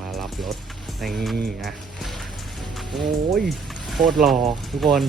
มารับรถ นี่อะโอ้ยโคตรหล่อทุกคน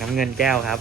น้ำเงินแก้วครับ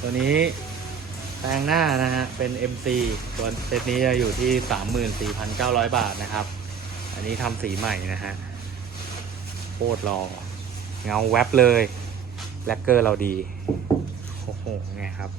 ตัวนี้แปลงหน้านะฮะ เป็น MC ตัวเซตนี้จะอยู่ที่ 34,900 บาทนะครับ อันนี้ทำสีใหม่นะฮะ โคตรหล่อเงาแวบเลยแลกเกอร์เราดี โอ้โหไงครับ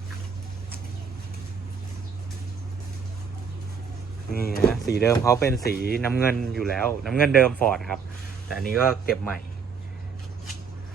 นี่นะสีเดิมเขาเป็นสีน้ำเงินอยู่แล้ว น้ำเงินเดิมฟอร์ดครับ แต่อันนี้ก็เก็บใหม่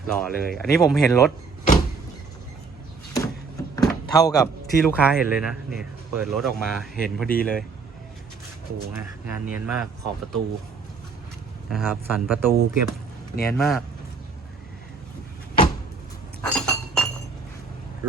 หล่อเลย อันนี้ผมเห็นรถ เท่ากับที่ลูกค้าเห็นเลยนะเนี่ยเปิดรถออกมาเห็นพอดีเลยโอ้โหงานเนียนมากขอบประตูนะครับ สันประตูเก็บเนียนมาก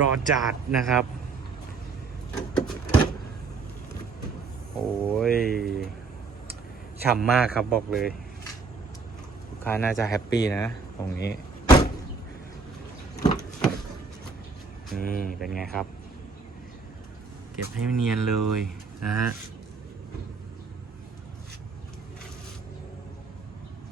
รอจัดนะครับ โอ้ยฉ่ำมากครับบอกเลย ลูกค้าน่าจะแฮปปี้นะ ตรงนี้ นี่ เป็นไงครับ เก็บให้เนียนเลยนะฮะ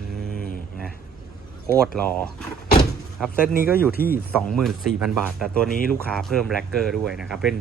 นี่นะโคตรรอ ครับเซตนี้ก็อยู่ที่ 24,000 บาท แต่ตัวนี้ลูกค้าเพิ่มแลกเกอร์ด้วยนะครับ เป็น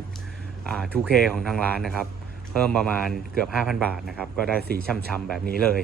อ่า 2K ของทางร้านนะครับ เพิ่มประมาณเกือบ 5,000 บาทนะครับ ก็ได้สีช่ำๆแบบนี้เลย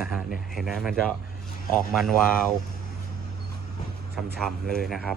นะฮะเนี่ยเห็นไหมมันจะออกมันวาวช่ำๆเลยนะครับ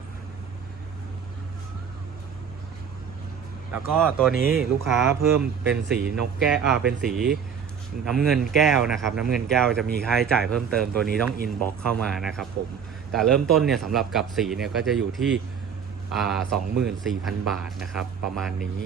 แล้วก็ตัวนี้ลูกค้าเพิ่มเป็นสีนกแก้วอ่าเป็นสี น้ำเงินแก้วนะครับ น้ำเงินแก้วจะมีค่าใช้จ่ายเพิ่มเติมตัวนี้ต้องอินบ็อกเข้ามานะครับผมแต่เริ่มต้นเนี่ยสำหรับกับสีเนี่ยก็จะอยู่ที่สองหมื่นสี่พันบาทนะครับ ประมาณนี้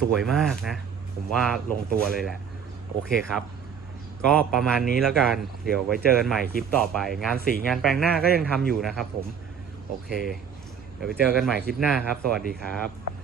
สวยมากนะ ผมว่าลงตัวเลยแหละ โอเคครับ ก็ประมาณนี้แล้วกันเดี๋ยวไว้เจอกันใหม่คลิปต่อไป งานสีงานแปลงหน้าก็ยังทำอยู่นะครับผม โอเค เดี๋ยวไปเจอกันใหม่คลิปหน้าครับ สวัสดีครับ